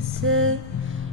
said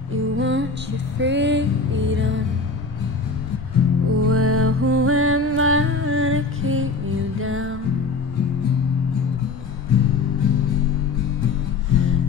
you want your freedom. Well, who am I to keep you down?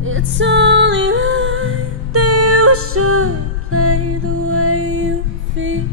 It's only right that you should play the way you feel.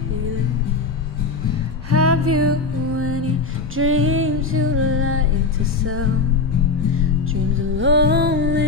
Have you any dreams you'd like to sell? Dreams of loneliness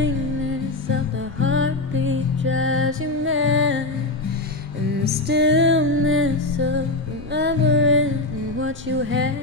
stillness of remembering what you had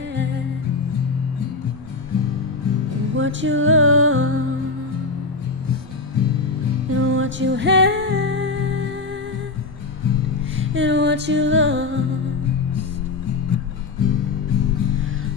what you lost and what you had and what you lost.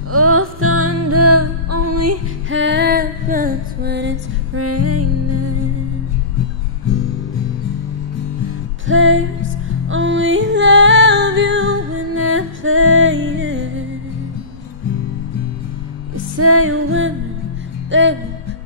Oh, thunder only happens when it's raining.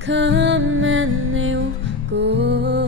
Come and they will go.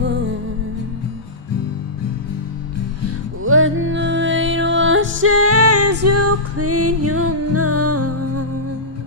When the rain washes you clean, you'll know.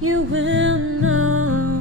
You will know.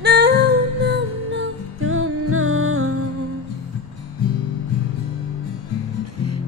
No, no, no, you'll know.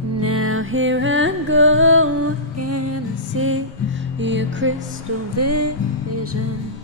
Now here I go again. I see your crystal vision.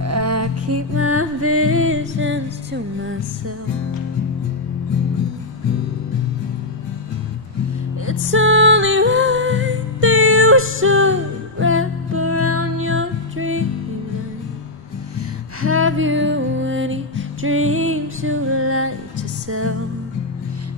I keep my visions to myself. It's only right that you should wrap around your dreams. Have you any dreams you like to sell?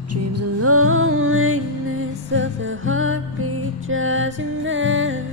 Dreams of loneliness of the heartbeat drives you mad.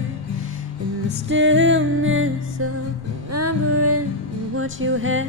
In the stillness of remembering what you had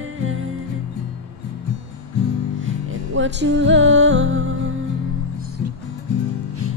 and what you lost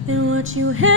and what you had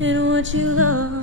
and what you lost.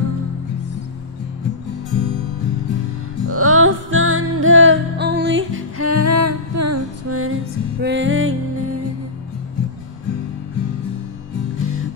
Oh, thunder only happens when it's raining.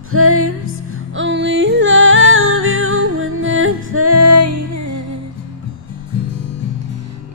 Players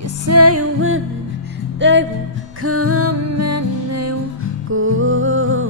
You say women, they will come and they will go.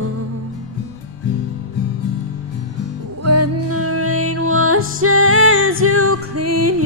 When the rain washes you clean,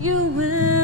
you will.